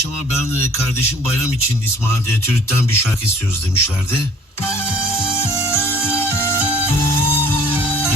akşamlar ben e, kardeşim bayram için İsmail e, Türk'ten bir şarkı istiyoruz demişlerdi.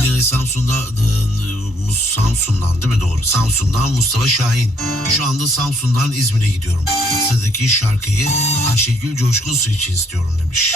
Yine Samsun'da e, Mus- Samsun'dan değil mi doğru? Samsun'dan Mustafa Şahin. Şu anda Samsun'dan İzmir'e gidiyorum. Sıradaki şarkıyı Ayşegül Coşkun için istiyorum demiş.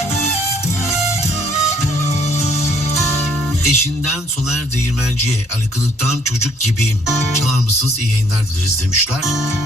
Eşinden Soner Değirmenci'ye Ali Kılıç'tan çocuk gibiyim. Çalar mısınız iyi yayınlar dileriz demişler.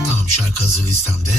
Tamam şarkı hazır listemde.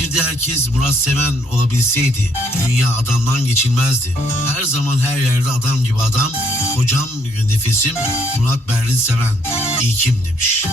Bir de herkes Murat Seven olabilseydi dünya adamdan geçilmezdi. Her zaman her yerde adam gibi adam. Hocam nefesim Murat Berlin Seven. İyi kim demiş.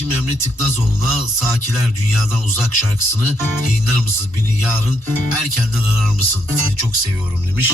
Eşim Emre Tıknazoğlu'na Sakiler Dünyadan Uzak şarkısını yayınlar mısınız beni yarın erkenden arar mısın? Seni çok seviyorum demiş.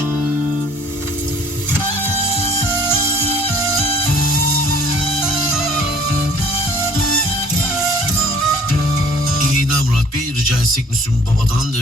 Yayınlar Murat Bey. Rica etsek Müslüm Baba'dan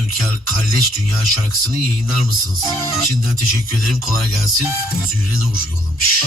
Kalleş Dünya şarkısını yayınlar mısınız? Şimdiden teşekkür ederim. Kolay gelsin. Zühre Nur yollamış.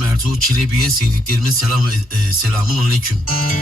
Eda sevgilim Ertuğrul Çelebi'ye sevdiklerime selam e, selamun aleyküm.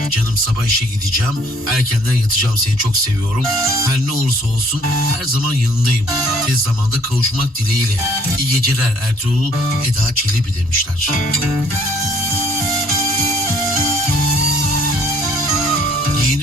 Canım sabah işe gideceğim. Erkenden yatacağım seni çok seviyorum. Her ne olursa olsun her zaman yanındayım. Tez zamanda kavuşmak dileğiyle. İyi geceler Ertuğrul Eda Çelebi demişler.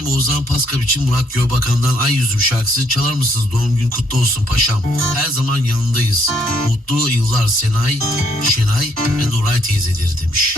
Yeğenim Oğuzhan Paskap için Murat Göğbakan'dan Ay Yüzüm şarkısı çalar mısınız? Doğum gün kutlu olsun paşam. Her zaman yanındayız. Mutlu yıllar Senay, Şenay ve Nuray teyzeleri demiş.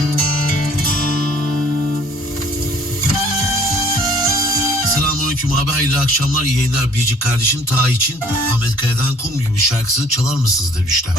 Selamünaleyküm abi hayırlı akşamlar iyi yayınlar Biricik kardeşim Ta için Ahmet Kaya'dan Kum gibi şarkısını çalar mısınız demişler.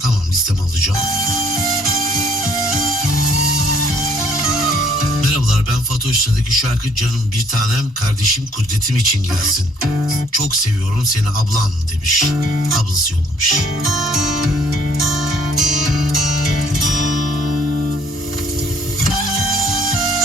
Tamam listemi alacağım. Fatoş'taki şarkı Canım Bir Tanem Kardeşim Kudretim için gelsin. Çok seviyorum seni ablam demiş. Ablası yollamış.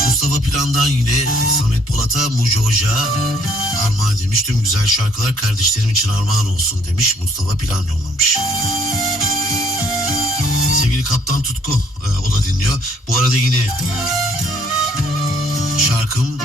Mustafa Plan'dan yine Samet Polat'a Mucu Hoca armağan edilmiş. Tüm güzel şarkılar kardeşlerim için armağan olsun demiş. Mustafa Plan yollamış. Sevgili Kaptan Tutku e, o da dinliyor. Bu arada yine şarkım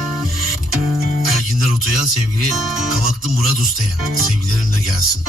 Erginler Oto'ya sevgili Kavaklı Murat Usta'ya sevgilerimle gelsin.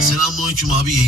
Selamünaleyküm abi.